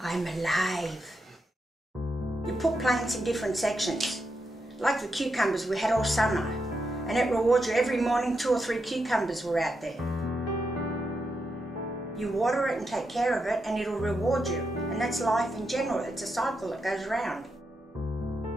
I'm alive. You put plants in different sections. Like the cucumbers we had all summer. And it rewards you every morning, two or three cucumbers were out there. You water it and take care of it and it'll reward you. And that's life in general. It's a cycle that goes around.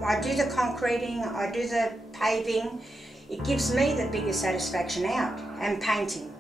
I do the concreting, I do the paving. It gives me the biggest satisfaction out and painting.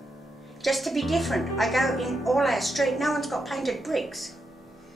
Just to be different. I go in all our street, no one's got painted bricks.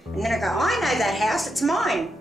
And then I go, I know that house, it's mine.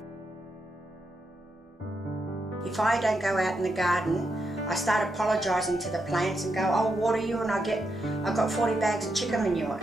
If I don't go out in the garden, I start apologising to the plants and go, I'll water you and I get, I've got 40 bags of chicken manure.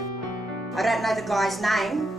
I don't know the guy's name,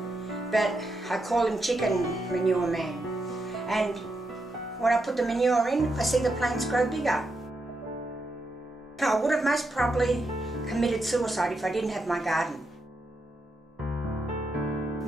but I call him Chicken Manure Man. And when I put the manure in, I see the plants grow bigger. I would have most probably committed suicide if I didn't have my garden.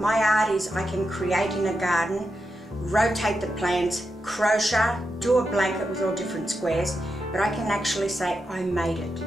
My art is I can create in a garden, rotate the plants, crochet, do a blanket with all different squares, but I can actually say I made it.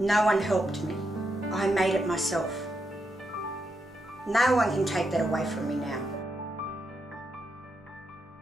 No one helped me. I made it myself. No one can take that away from me now.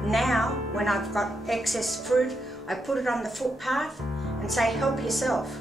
Now, when I've got excess fruit, I put it on the footpath and say, help yourself.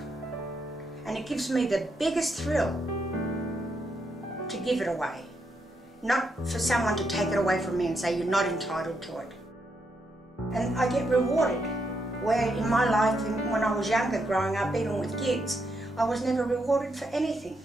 And it gives me the biggest thrill to give it away. Not for someone to take it away from me and say, you're not entitled to it. And I get rewarded. Where in my life, when I was younger, growing up, even with kids, I was never rewarded for anything.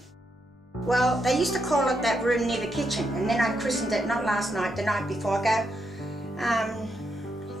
Well, they used to call it that room near the kitchen, and then I christened it, not last night, the night before. I go, um,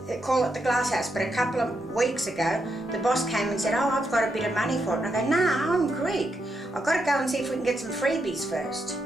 they call it the glass house, but a couple of weeks ago, the boss came and said, oh, I've got a bit of money for it. And I go, nah, I'm Greek. I've got to go and see if we can get some freebies first.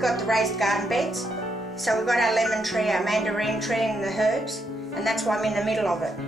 We've got the raised garden beds. So we've got our lemon tree, our mandarin tree and the herbs, and that's why I'm in the middle of it.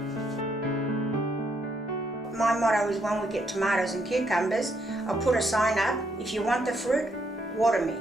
My motto is when we get tomatoes and cucumbers, I'll put a sign up, if you want the fruit, water me.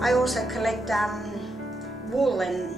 I also collect um, wool and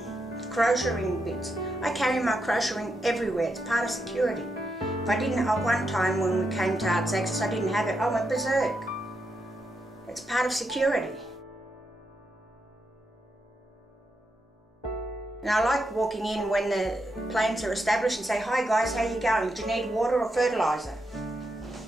crocheting bits. I carry my crocheting everywhere, it's part of security. If I didn't, at one time when we came to Arts Access, I didn't have it, I went berserk. It's part of security. And I like walking in when the plants are established and say, hi guys, how you going? Do you need water or fertiliser?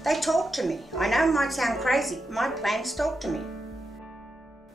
They talk to me. I know it might sound crazy, my plants talk to me.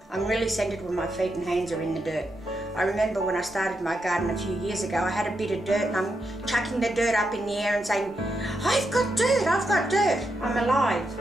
I'm really centred when my feet and hands are in the dirt. I remember when I started my garden a few years ago, I had a bit of dirt and I'm chucking the dirt up in the air and saying, I've got dirt, I've got dirt, I'm alive.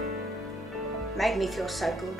Made me feel so good.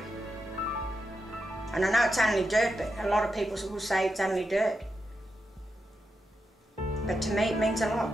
And I know it's only dirt, but a lot of people will say it's only dirt. But to me, it means a lot.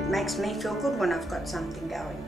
It makes me feel good when I've got something going.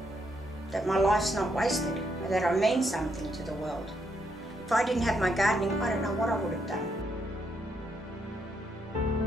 That my life's not wasted that I mean something to the world. If I didn't have my gardening, I don't know what I would have done.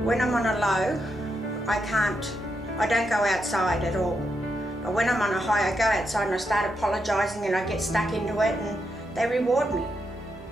When I'm on a low, I can't, I don't go outside at all. But when I'm on a high, I go outside and I start apologising and I get stuck into it and they reward me.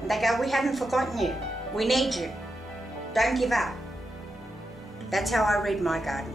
And they go, we haven't forgotten you. We need you. Don't give up. That's how I read my garden.